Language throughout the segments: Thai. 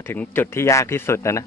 มาถึงจุดที่ยากที่สุดนะนะ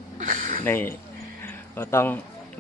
นี่ ก็ต้อง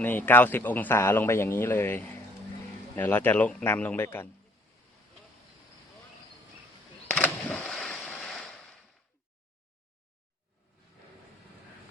นี่เก้าสิบองศาลงไปอย่างนี้เลย เดี๋ยวเราจะลงนำลงไปก่อน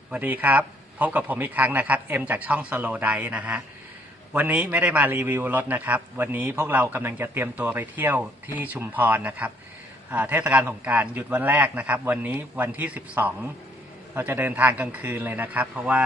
สวัสดีครับ พบกับผมอีกครั้งนะครับ เอ็มจากช่อง Slow d i นะฮะ วันนี้ไม่ได้มารีวิวรถนะครับ วันนี้พวกเรากำลังจะเตรียมตัวไปเที่ยวที่ชุมพรนะครับเทศกาลสงการหยุดวันแรกนะครับ วันนี้วันที่ 12 เราจะเดินทางกลางคืนเลยนะครับ เพราะว่า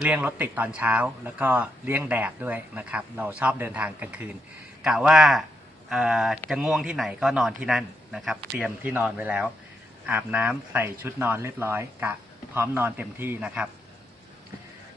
เลี่ยงรถติดตอนเช้า แล้วก็เลี่ยงแดดด้วยนะครับ เราชอบเดินทางกลางคืนกะว่าจะง่วงที่ไหนก็นอนที่นั่นนะครับ เตรียมที่นอนไว้แล้ว อาบน้ำใส่ชุดนอนเรียบร้อย กะพร้อมนอนเต็มที่นะครับ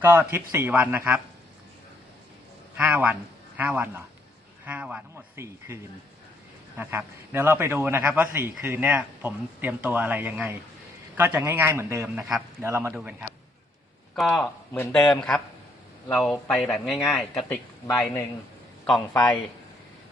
ก็ทริปสี่วันนะครับห้าวันห้าวันเหรอห้าวันทั้งหมดสี่คืนนะครับ เดี๋ยวเราไปดูนะครับว่าสี่คืนเนี่ย ผมเตรียมตัวอะไรยังไง ก็จะง่ายๆเหมือนเดิมนะครับ เดี๋ยวเรามาดูกันครับ ก็เหมือนเดิมครับ เราไปแบบง่ายๆ กระติกใบหนึ่งกล่องไฟ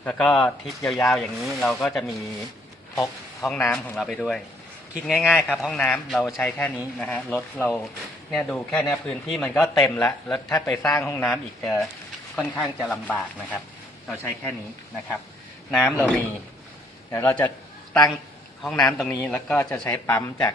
แล้วก็ทริปยาวๆอย่างนี้เราก็จะมีพกห้องน้ำของเราไปด้วย คิดง่าย ๆ ครับ ห้องน้ำเราใช้แค่นี้นะฮะรถเราเนี่ยดูแค่เนี้พื้นที่มันก็เต็มแล้วแล้วถ้าไปสร้างห้องน้ำอีกจะค่อนข้างจะลำบากนะครับ เราใช้แค่นี้นะครับ น้ำเรามี เดี๋ยวเราจะตั้งห้องน้ำตรงนี้แล้วก็จะใช้ปั๊มจาก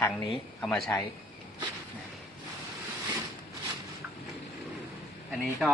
ถังนี้เอามาใช้ อันนี้ก็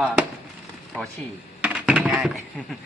โถฉี่ง่าย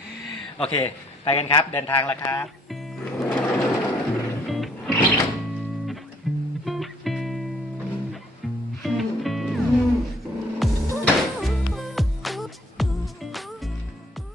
ๆโอเค ไปกันครับ เดินทางแล้วครับ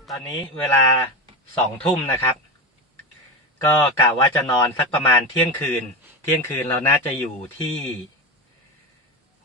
ตอนนี้เวลาสองทุ่มนะครับ ก็กะว่าจะนอนสักประมาณเที่ยงคืน เที่ยงคืนเราน่าจะอยู่ที่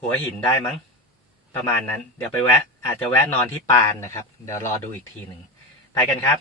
หัวหินได้มั้ง ประมาณนั้น เดี๋ยวไปแวะ อาจจะแวะนอนที่ปานนะครับ เดี๋ยวรอดูอีกทีหนึ่งไปกันครับ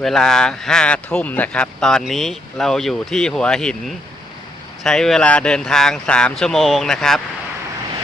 เวลาห้าทุ่มนะครับ ตอนนี้เราอยู่ที่หัวหิน ใช้เวลาเดินทางสามชั่วโมงนะครับ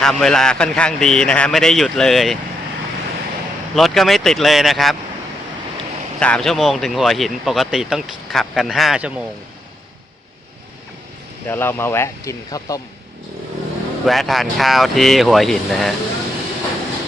ทำเวลาค่อนข้างดีนะฮะไม่ได้หยุดเลย รถก็ไม่ติดเลยนะครับสามชั่วโมงถึงหัวหินปกติต้องขับกันห้าชั่วโมง เดี๋ยวเรามาแวะกินข้าวต้ม แวะทานข้าวที่หัวหินนะฮะ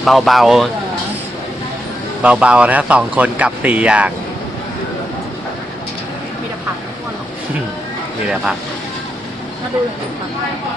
เบาๆเบาๆนะสองคนกับสี่อย่าง มีแต่ผักทั้งวันหรอกนี่แหละครับมาดูอย่างอื่นก่อน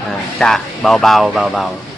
อ่าจ้ะเบาเบาเบาเบาๆ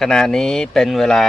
ขณะนี้เป็นเวลา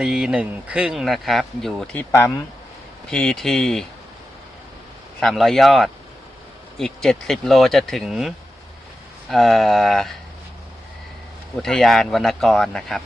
ตีหนึ่งครึ่งนะครับ อยู่ที่ปั๊ม PT สามร้อยยอด อีกเจ็ดสิบโลจะถึงอ,อุทยานวรรณกรนะครับ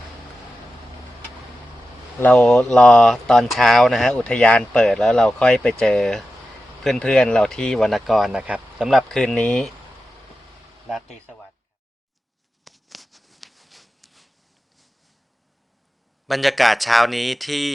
เรารอตอนเช้านะฮะ อุทยานเปิดแล้วเราค่อยไปเจอเพื่อนๆเราที่วรรณกรนะครับสำหรับคืนนี้ราตรีสวัสดิ์ บรรยากาศเช้านี้ที่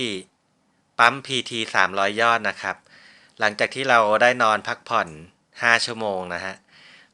ปั๊มพีทีสามร้อยยอดนะครับ หลังจากที่เราได้นอนพักผ่อนห้าชั่วโมงนะฮะ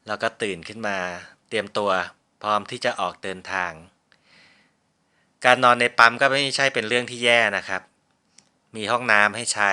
แล้วก็ตื่นขึ้นมาเตรียมตัวพร้อมที่จะออกเดินทาง การนอนในปั๊มก็ไม่ใช่เป็นเรื่องที่แย่นะครับ มีห้องน้ำให้ใช้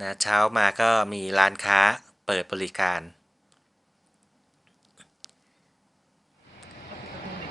นะเช้ามาก็มีร้านค้าเปิดบริการ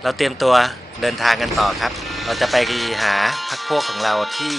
เราเตรียมตัวเดินทางกันต่อครับ เราจะไปหาพักพวกของเราที่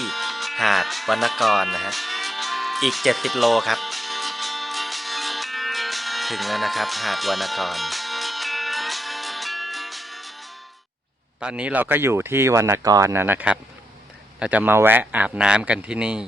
หาดวรรณกรนะฮะ อีก 70 โลครับ ถึงแล้วนะครับหาดวรรณกร ตอนนี้เราก็อยู่ที่วรรณกรนะนะครับ เราจะมาแวะอาบน้ำกันที่นี่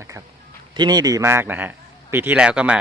นะครับ ที่นี่ดีมากนะฮะ ปีที่แล้วก็มา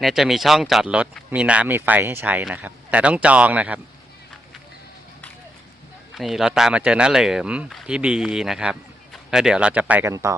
เนี่ยจะมีช่องจอดรถ มีน้ำมีไฟให้ใช้นะครับ แต่ต้องจองนะครับ นี่เราตามมาเจอน้าเหลิมพี่บีนะครับ แล้วเดี๋ยวเราจะไปกันต่อ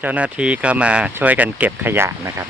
เจ้าหน้าที่ก็มาช่วยกันเก็บขยะนะครับ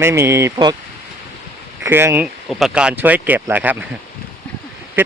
ไม่มีพวกเครื่องอุปกรณ์ช่วยเก็บเหรอครับ พี่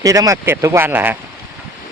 พี่ต้องมาเก็บทุกวันเหรอฮะ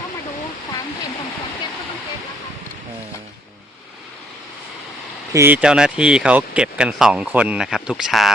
ต้องมาดูความเห็นของคนเก็บก็ต้องเก็บแล้วค่ะ เออ ที่เจ้าหน้าที่เขาเก็บกันสองคนนะครับ ทุกเช้า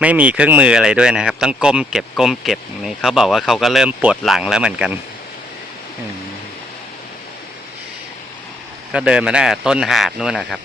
ไม่มีเครื่องมืออะไรด้วยนะครับ ต้องก้มเก็บก้มเก็บนี่เขาบอกว่าเขาก็เริ่มปวดหลังแล้วเหมือนกันก็เดินมาได้ต้นหาดนู่นนะครับ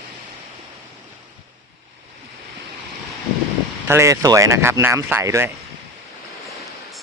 ทะเลสวยนะครับ น้ำใสด้วย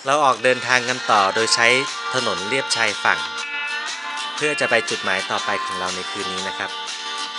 เราออกเดินทางกันต่อโดยใช้ถนนเลียบชายฝั่ง เพื่อจะไปจุดหมายต่อไปของเราในคืนนี้นะครับ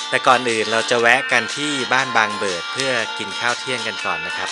แต่ก่อนอื่นเราจะแวะกันที่บ้านบางเบิดเพื่อกินข้าวเที่ยงกันก่อนนะครับ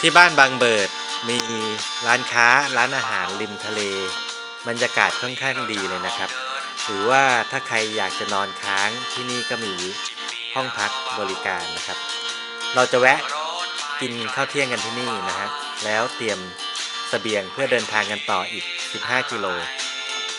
ที่บ้านบางเบิดมีร้านค้าร้านอาหารริมทะเล บรรยากาศค่อนข้างดีเลยนะครับ หรือว่าถ้าใครอยากจะนอนค้างที่นี่ก็มีห้องพักบริการนะครับ เราจะแวะกินข้าวเที่ยงกันที่นี่นะฮะแล้วเตรียมเสบียงเพื่อเดินทางกันต่ออีก 15 กิโล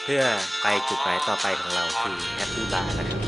พื่อไปจุดหมายต่อไปของเราคือแฮปปี้บาร์นะครับ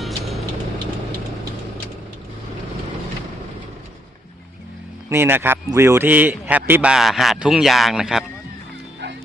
นี่นะครับวิวที่แฮปปี้บาร์หาดทุ่งยางนะครับ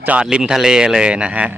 จอดริมทะเลเลยนะฮะ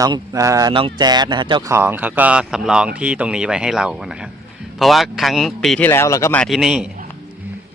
น้องอน้องแจ๊ดนะฮะเจ้าของเขาก็สำรองที่ตรงนี้ไว้ให้เรานะครับเพราะว่าครั้งปีที่แล้วเราก็มาที่นี่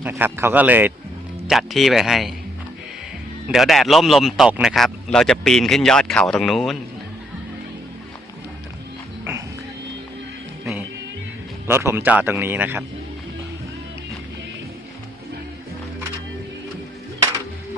นะครับเขาก็เลยจัดที่ไว้ให้ เดี๋ยวแดดล่มลมตกนะครับ เราจะปีนขึ้นยอดเขาตรงนู้น นี่ รถผมจอดตรงนี้นะครับ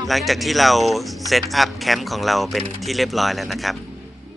หลังจากที่เราเซตอัพแคมป์ของเราเป็นที่เรียบร้อยแล้วนะครับ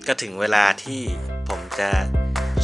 ก็ถึงเวลาที่ผมจะ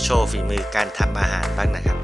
โชว์ฝีมือการทำอาหารบ้างนะครับ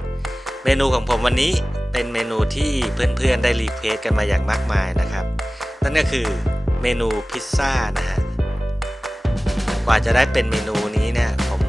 เมนูของผมวันนี้เป็นเมนูที่เพื่อนๆได้รีเควสกันมาอย่างมากมายนะครับ นั่นก็คือเมนูพิซซ่านะฮะ กว่าจะได้เป็นเมนูนี้เนี่ยผม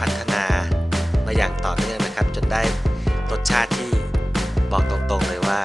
พัฒนามาอย่างต่อเนื่องนะครับ จนได้รสชาติที่บอกตรงๆเลยว่า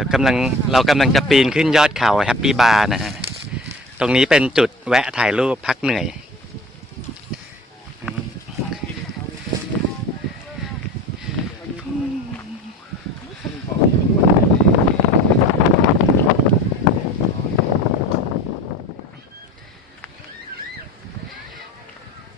ดี๋ยวกำลังเรากำลังจะปีนขึ้นยอดเขาแฮปปี้บาร์นะฮะ ตรงนี้เป็นจุดแวะถ่ายรูปพักเหนื่อย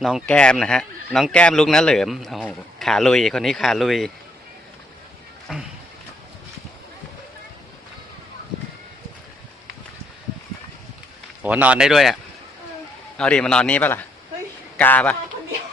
น้องแก้มนะฮะ น้องแก้มลุกนะเหลิมโอ้โหขาลุยคนนี้ขาลุย นอนได้ด้วยอะ เอาดิมานอนนี่ปะล่ะเฮ้ยกล้าปะมาคนเดียว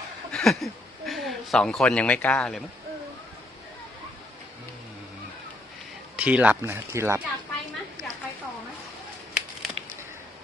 สองคนยังไม่กล้าเลยมั้งมที่ลับนะ ที่ลับอยากไปไหมอยากไปต่อไหม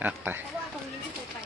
อะไปเพราะว่าตรงนี้ไม่เคยไป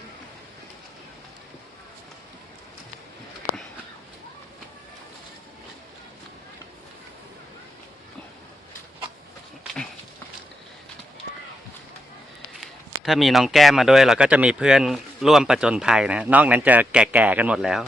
ถ้ามีน้องแก้มมาด้วย เราก็จะมีเพื่อนร่วมประจนภัยนะนอกนั้นจะแก่ๆกันหมดแล้ว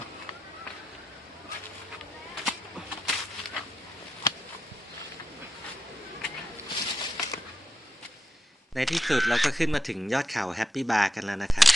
ในที่สุดเราก็ขึ้นมาถึงยอดเขาแฮปปี้บาร์กันแล้วนะครับ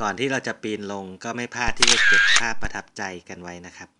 ก่อนที่เราจะปีนลงก็ไม่พลาดที่จะเก็บภาพประทับใจกันไว้นะครับ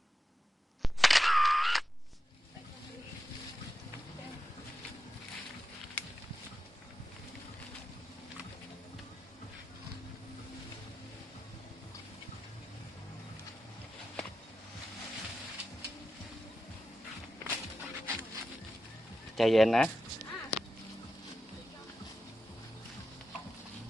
ใจเย็นนะ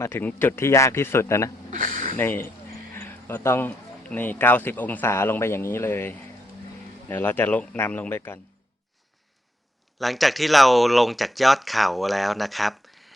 มาถึงจุดที่ยากที่สุดแล้วนะนี่เราต้องนี่เก้าสิบองศาลงไปอย่างนี้เลย เดี๋ยวเราจะลงนำลงไปก่อนหลังจากที่เราลงจากยอดเขาแล้วนะครับ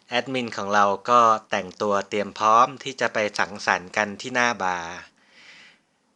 แอดมินของเราก็แต่งตัวเตรียมพร้อมที่จะไปสังสรรค์กันที่หน้าบาร์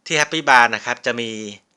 ที่แฮปปี้บาร์นะครับจะมี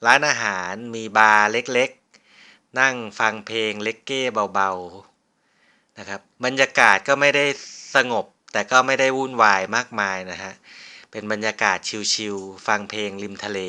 ร้านอาหารมีบาร์เล็กๆ นั่งฟังเพลงเล็กเก้เบาๆนะครับบรรยากาศก็ไม่ได้สงบ แต่ก็ไม่ได้วุ่นวายมากมายนะฮะเป็นบรรยากาศชิลๆฟังเพลงริมทะเล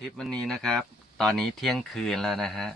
ทริปวันนี้นะครับ ตอนนี้เที่ยงคืนแล้วนะฮะ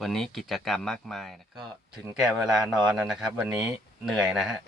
วันนี้กิจกรรมมากมายนะก็ถึงแก่เวลานอนแล้วนะครับ วันนี้เหนื่อยนะฮะ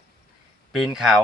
ปีนเขา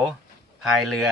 พายเรือ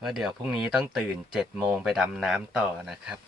ว่าเดี๋ยวพรุ่งนี้ต้องตื่นเจ็ดโมงไปดำน้ำต่อนะครับ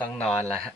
ต้องนอนแล้วฮะ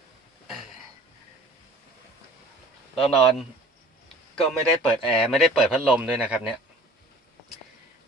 แล้วนอนก็ไม่ได้เปิดแอร์ไม่ได้เปิดพัดลมด้วยนะครับ เนี่ย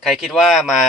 ใครคิดว่ามา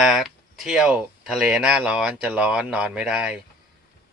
เที่ยวทะเลหน้าร้อนจะร้อนนอนไม่ได้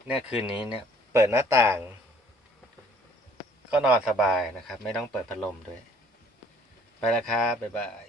เนี่ยคืนนี้เนี่ยเปิดหน้าต่าง ก็นอนสบายนะครับ ไม่ต้องเปิดพัดลมด้วย ไปแล้วครับ บ๊ายบาย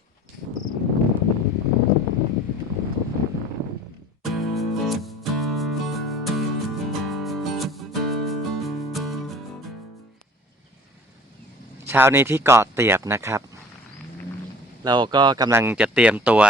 เช้านี้ที่เกาะเตียบนะครับ เราก็กำลังจะเตรียมตัว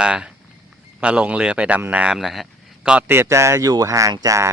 มาลงเรือไปดำน้ำนะฮะ เกาะเตียบจะอยู่ห่างจาก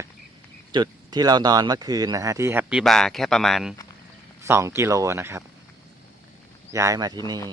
ที่เรานอนเมื่อคืนนะฮะที่แฮปปี้บาร์แค่ประมาณสองกิโลนะครับ ย้ายมาที่นี่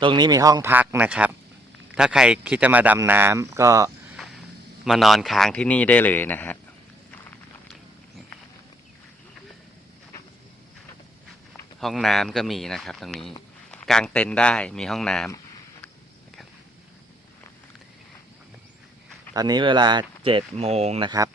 ตรงนี้มีห้องพักนะครับ ถ้าใครคิดจะมาดำน้ำก็มานอนค้างที่นี่ได้เลยนะฮะห้องน้ำก็มีนะครับ ตรงนี้กางเต็นท์ได้มีห้องน้ำนะครับ ตอนนี้เวลาเจ็ดโมงนะครับ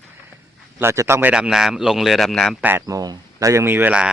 เราจะต้องไปดำน้ำลงเรือดำน้ำแปดโมง เรายังมีเวลา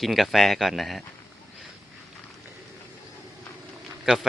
กินกาแฟก่อนนะฮะ กาแฟ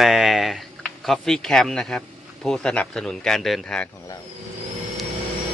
Coffee Camp นะครับ ผู้สนับสนุนการเดินทางของเรา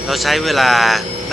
เราใช้เวลา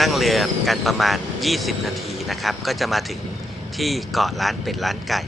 นั่งเรือกันประมาณ 20 นาทีนะครับ ก็จะมาถึงที่เกาะร้านเป็ดร้านไก่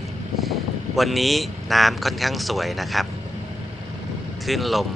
วันนี้น้ำค่อนข้างสวยนะครับขึ้นลม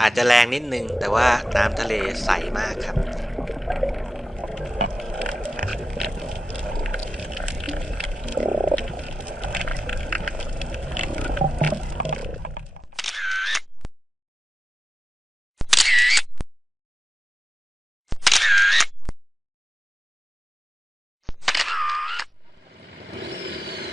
อาจจะแรงนิดนึง แต่ว่าน้ำทะเลใสมากครับ เส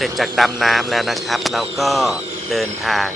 ร็จจากดำน้ำแล้วนะครับ เราก็เดินทาง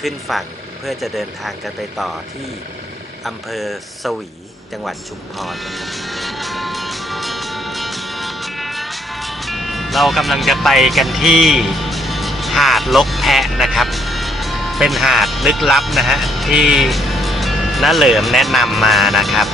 ขึ้นฝั่ง พื่อจะเดินทางกันไปต่อที่อำเภอสวีจังหวัดชุมพรนะครับเรากำลังจะไปกันที่หาดลกแพะนะครับ เป็นหาดลึกลับนะฮะที่น้าเหลิมแนะนำมานะครับ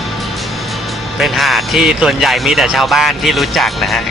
เป็นหาดที่ส่วนใหญ่มีแต่ชาวบ้านที่รู้จักนะฮะ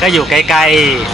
ก็อยู่ใกล้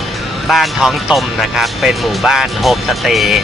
ๆบ้านท้องตมนะครับ เป็นหมู่บ้านโฮมสเตย์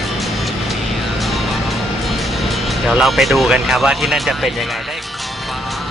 เดี๋ยวเราไปดูกันครับว่าที่นั่นจะเป็นยังไงได้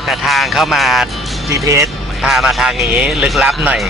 แต่ทางเข้ามา GPS พามาทางนี้ลึกลับหน่อย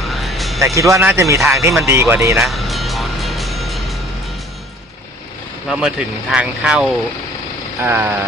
แต่คิดว่าน่าจะมีทางที่มันดีกว่านี้นะ เรามาถึงทางเข้าอ่า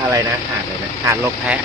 อะไรนะหาดเลยนะหาดลกแพะ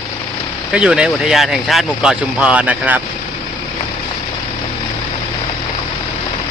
ก็อยู่ในอุทยานแห่งชาติหมู่เกาะชุมพรนะครับ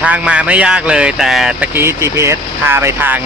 ทางมาไม่ยากเลย แต่ตะกี้ GPS พาไปทาง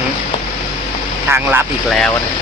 ทางลับอีกแล้วนะ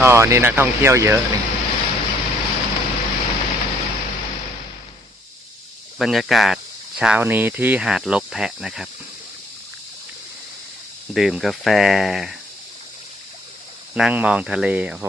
อ๋อ นี่นักท่องเที่ยวเยอะนี่ บรรยากาศเช้านี้ที่หาดลกแพะนะครับ ดื่มกาแฟ นั่งมองทะเล โอ้โห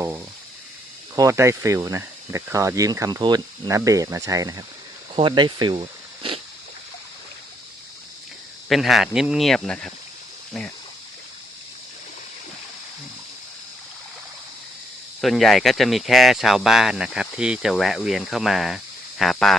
โคตรได้ฟิลนะเดี๋ยวขอยืมคำพูดนะเบสมาใช้นะครับ คตรได้ฟิลเป็นหาดเงียบๆนะครับ เนี่ย ส่วนใหญ่ก็จะมีแค่ชาวบ้านนะครับ ที่จะแวะเวียนเข้ามาหาปลา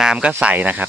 น้ำก็ใสนะครับ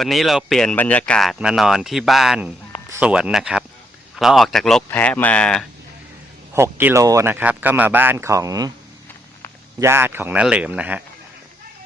วันนี้เราเปลี่ยนบรรยากาศมานอนที่บ้านสวนนะครับ เราออกจากลกแพะมา 6 กิโลนะครับ ก็มาบ้านของญาติของน้าเหลิมนะฮะ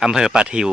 อำเภอปะทิว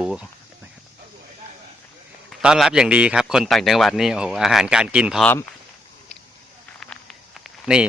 ต้อนรับอย่างดีครับ คนต่างจังหวัดนี่โอ้โหอาหารการกินพร้อม นี่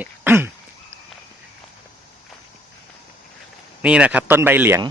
นี่นะครับ ต้นใบเหลียง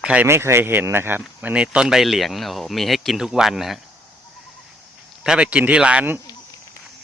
ใค รไม่เคยเห็นนะครับอันนี้ต้นใบเหลียงโอ้โหมีให้กินทุกวันนะฮะถ้าไปกินที่ร้าน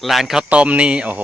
ร้านข้าวต้มนี่โอ้โห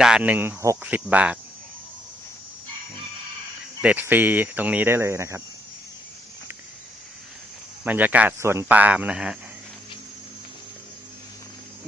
จานหนึ่งหกสิบบาท เด็ดฟรีตรงนี้ได้เลยนะครับบรรยากาศสวนปาล์มนะฮะ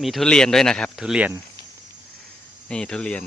มีทุเรียนด้วยนะครับ ทุเรียน นี่ทุเรียน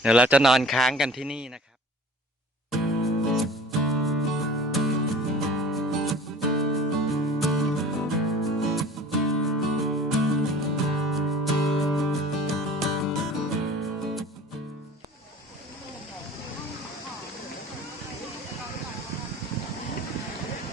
เดี๋ยวเราจะนอนค้างกันที่นี่นะครับ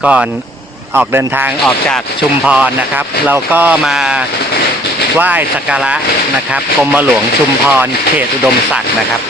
ก่อนออกเดินทางออกจากชุมพรนะครับ เราก็มา ไหว้สักการะนะครับกรมหลวงชุมพรเขตอุดมศักดิ์นะครับ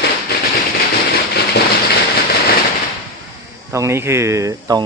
ตรงนี้คือตรง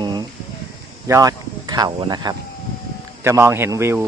ยอดเขานะครับ จะมองเห็นวิว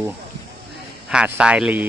หาดทรายลี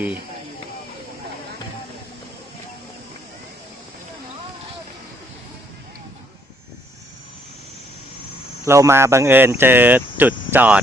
เรามาบังเอิญเจอจุดจอด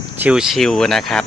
ชิวๆนะครับ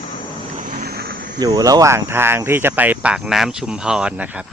อยู่ระหว่างทางที่จะไปปากน้ำชุมพรนะครับ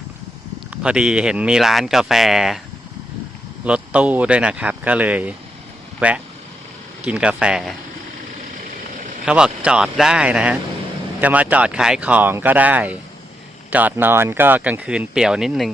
พอดีเห็นมีร้านกาแฟรถตู้ด้วยนะครับ ก็เลยแวะกินกาแฟ เขาบอกจอดได้นะฮะ จะมาจอดขายของก็ได้ จอดนอนก็กลางคืนเปี่ยวนิดนึง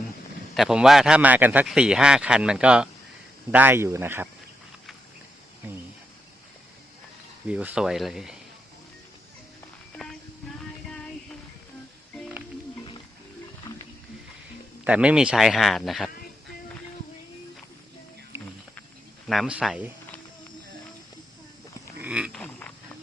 แต่ผมว่าถ้ามากันสักสี่ห้าคันมันก็ได้อยู่นะครับ นี่วิวสวยเลย แต่ไม่มีชายหาดนะครับ น้ำใส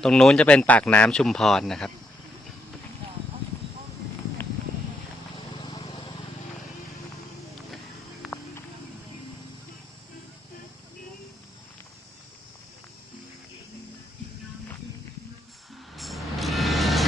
ตรงนู้นจะเป็นปากน้ำชุมพรนะครับ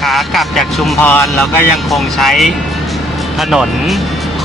ขากลับจากชุมพรเราก็ยังคงใช้ถนน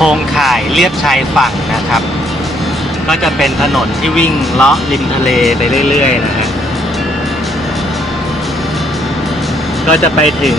ครงข่ายเลียบชายฝั่งนะครับ ก็จะเป็นถนนที่วิ่งเลาะริมทะเลไปเรื่อยๆนะฮะก็จะไปถึง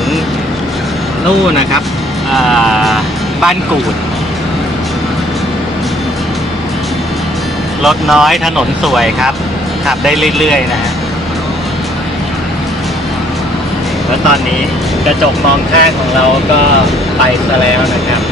นู่นนะครับบ้านกูดรถน้อยถนนสวยครับ ขับได้เรื่อยๆนะฮะแล้วตอนนี้กระจกมองข้างของเราก็ไปซะแล้วนะครับ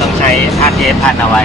ต้องใช้ผ้าเทปพันเอาไว้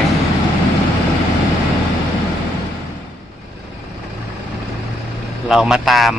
เรามาตาม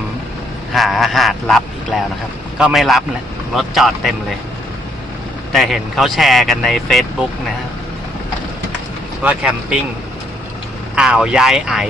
หาหาดลับอีกแล้วนะครับ ก็ไม่รับนะรถจอดเต็มเลย แต่เห็นเขาแชร์กันใน Facebook นะครับว่าแคมปิ้งอ่าวยายไห่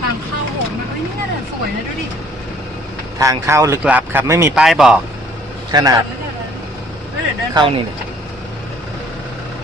ทางเข้าโหดมันเอ้ยนี่น่าจะสวยนะดู ทางเข้าลึกลับครับ ไม่มีป้ายบอก ขนาดไม่เดี๋ยวเดินเข้านี่เนี่ย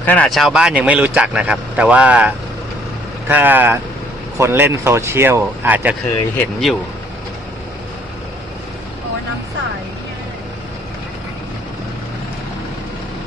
ขนาดชาวบ้านยังไม่รู้จักนะครับ แต่ว่าถ้าคนเล่นโซเชียลอาจจะเคยเห็นอยู่โอ้ยน้ำใส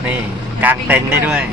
นี่กางเต็นท์ได้ด้วย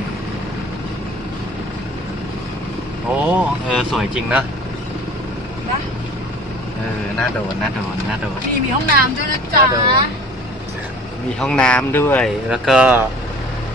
โอ้ เออ สวยจริงเนอะนะ เออน่าโดนน่าโดนน่าโดน นี่มีห้องน้ำด้วยนะจ๊ะน่าโดนมีห้องน้ำด้วย แล้วก็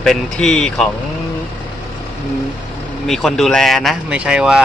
เป็นที่ของมมีคนดูแลนะ ไม่ใช่ว่า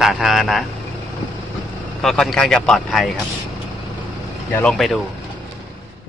สาธารณะก็ค่อนข้างจะปลอดภัยครับ เดี๋ยวลงไปดู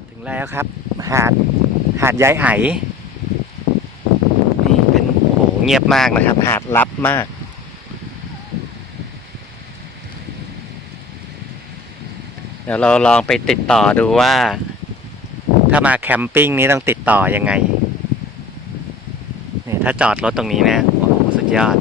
ถึงแล้วครับ หาดหาดย้ายไหนี่เป็นโอ้โหเงียบมากนะครับ หาดลับมาก เดี๋ยวเราลองไปติดต่อดูว่า ถ้ามาแคมปิ้งนี้ต้องติดต่อยังไงเนี่ยถ้าจอดรถตรงนี้นะโอ้โหสุดยอด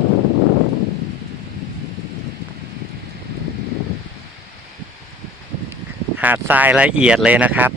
หาดทรายละเอียดเลยนะครับ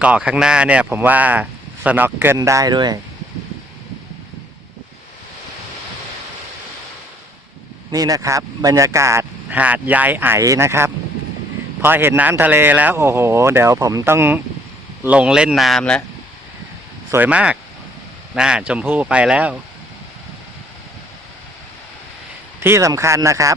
เกาะข้างหน้าเนี่ยผมว่าสน็อกเกิลได้ด้วย นี่นะครับบรรยากาศหาดยายไอนะครับ พอเห็นน้ำทะเลแล้ว โอ้โห เดี๋ยวผมต้องลงเล่นน้ำแล้ว สวยมากน่าชมพู่ไปแล้ว ที่สำคัญนะครับ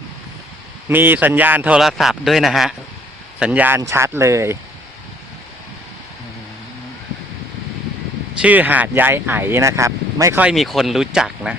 มีสัญญาณโทรศัพท์ด้วยนะฮะ สัญญาณชัดเลย ชื่อหาดยายไอนะครับ ไม่ค่อยมีคนรู้จักนะ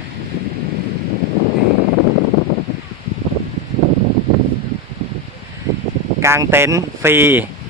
กางเต็นท์ฟรี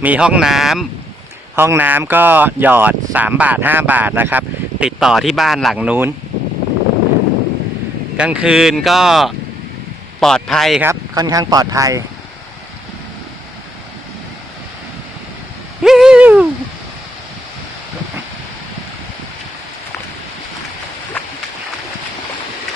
มีห้องน้ำห้องน้ำก็หยอดสามบาทห้าบาทนะครับ ติดต่อที่บ้านหลังนู้น กลางคืนก็ปลอดภัยครับ ค่อนข้างปลอดภัย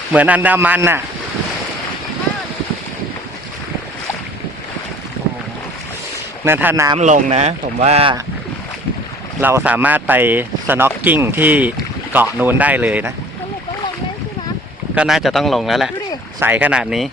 เหมือนอันดามันน่ะ นั่นถ้าน้ำลงนะ ผมว่า เราสามารถไปสน็อกกิ้งที่เกาะนู้นได้เลยนะ สรุปต้องลงเล่นใช่ไหมก็น่าจะต้องลงแล้วแหละ ดูดิ ใสขนาดนี้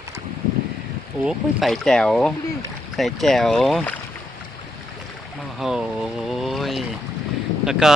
โอ้ยใสแจ๋ว ดูดิ ใสแจ๋ว โอ้โหยแล้วก็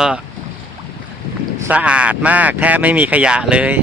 สะอาดมากแทบไม่มีขยะเลย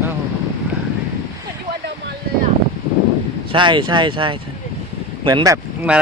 โอ้เหมือนอยู่อันเดอร์มันเลยอะใช่ใช่ใช่ใช่ เหมือนแบบมา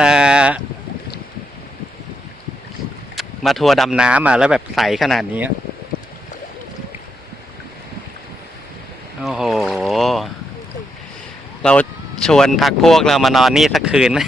มาทัวร์ดำน้ำอะแล้วแบบใสขนาดนี้ โอ้โห เราชวนพักพวกเรามานอนนี่สักคืนไหม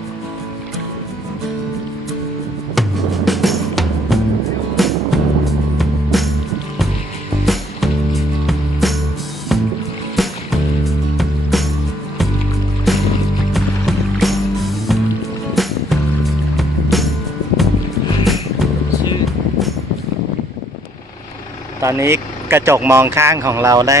ตอนนี้กระจกมองข้างของเราได้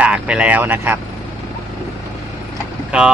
จากไปแล้วนะครับ ก็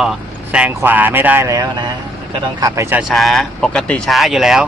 แซงขวาไม่ได้แล้วนะ ก็ต้องขับไปช้าๆ ปกติช้าอยู่แล้ว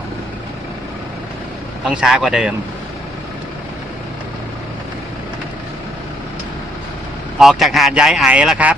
ต้องช้ากว่าเดิม ออกจากหาดย้ายไอแล้วครับ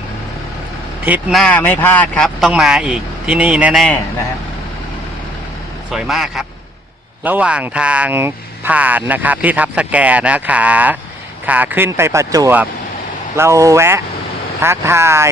ทริปหน้าไม่พลาดครับ ต้องมาอีกที่นี่แน่ ๆ นะฮะสวยมากครับ ระหว่างทาง ผ่านนะครับที่ทับสแกนะขาขาขึ้นไปประจวบ เราแวะทักทาย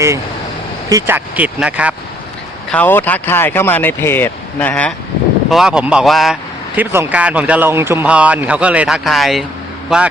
พี่จักรกิจนะครับเขาทักทายเข้ามาในเพจนะฮะเพราะว่าผมบอกว่าทริปสงการผมจะลงชุมพรเขาก็เลยทักทายว่า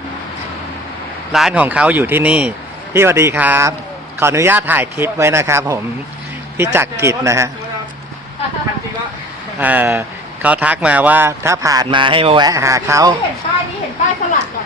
ร้านของเขาอยู่ที่นี่ พี่สวัสดีครับ ขออนุญาตถ่ายคลิปไว้นะครับผมพี่จักรกิจนะฮะเออ เขาทักมาว่าถ้าผ่านมาให้มาแวะหาเขาเห็นป้ายนี้เห็นป้ายสลัดก่อน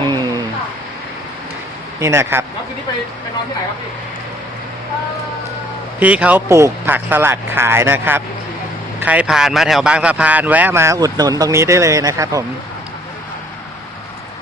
อืม นี่นะครับ แล้วคืนนี้ไปไปนอนที่ไหนครับพี่พี่เขาปลูกผักสลัดขายนะครับ ใครผ่านมาแถวบางสะพานแวะมาอุดหนุนตรงนี้ได้เลยนะครับ ผม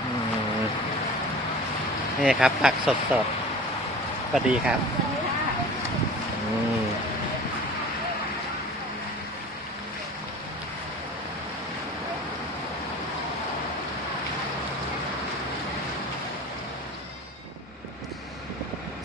อืมนี่ครับผักสดสดๆสวัสดีครับ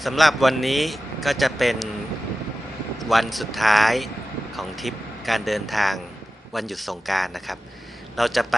สำหรับวันนี้ก็จะเป็นวันสุดท้ายของทริปการเดินทางวันหยุดสงการนะครับ เราจะไป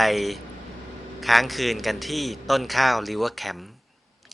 ค้างคืนกันที่ต้นข้าวริเวอร์แคมป์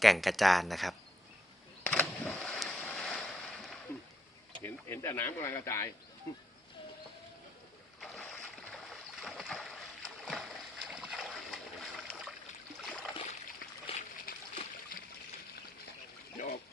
แก่งกระจานนะครับ เห็นเห็นแต่น้ำกำลังกระจาย เดี๋ยวออก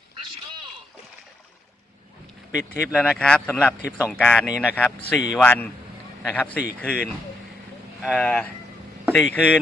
ปิดทริปแล้วนะครับสำหรับทริปสงการนี้นะครับสี่วันนะครับสี่คืนเอ่อสี่คืน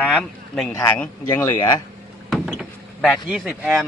น้ำหนึ่งถังยังเหลือ แบตยี่สิบแอม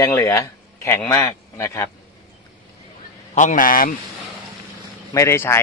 ยังเหลือแข็งมากนะครับ ห้องน้ำไม่ได้ใช้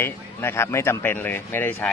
นะครับ ไม่จำเป็นเลยไม่ได้ใช้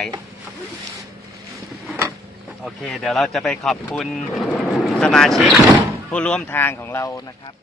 โอเค เดี๋ยวเราจะไปขอบคุณสมาชิก ผู้ร่วมทางของเรานะครับ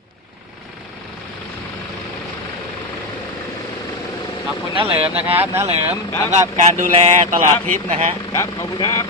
ขอบคุณน้าเหลิมนะครับน้าเหลิมครับ สำหรับการดูแลตลอดครับทริปนะฮะ ครับ ขอบคุณครับ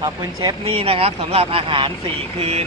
ขอบคุณเชฟนี่นะครับสำหรับอาหารสี่คืน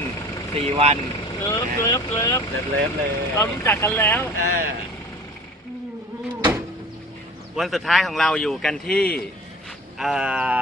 สี่วันเลิฟเลิฟเลิฟเลิฟเลิฟเลยเรารู้จักกันแล้ว เออวันสุดท้ายของเราอยู่กันที่เอ่อ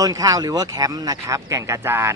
ต้นข้าวริเวอร์แคมป์นะครับ แก่งกระจาน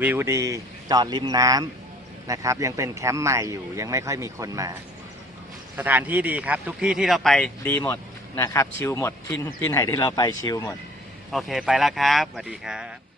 วิวดี จอดริมน้ำนะครับ ยังเป็นแคมป์ใหม่อยู่ ยังไม่ค่อยมีคนมา สถานที่ดีครับ ทุกที่ที่เราไปดีหมดนะครับ ชิลหมดที่ที่ไหนที่เราไปชิลหมด โอเค ไปแล้วครับสวัสดีครับ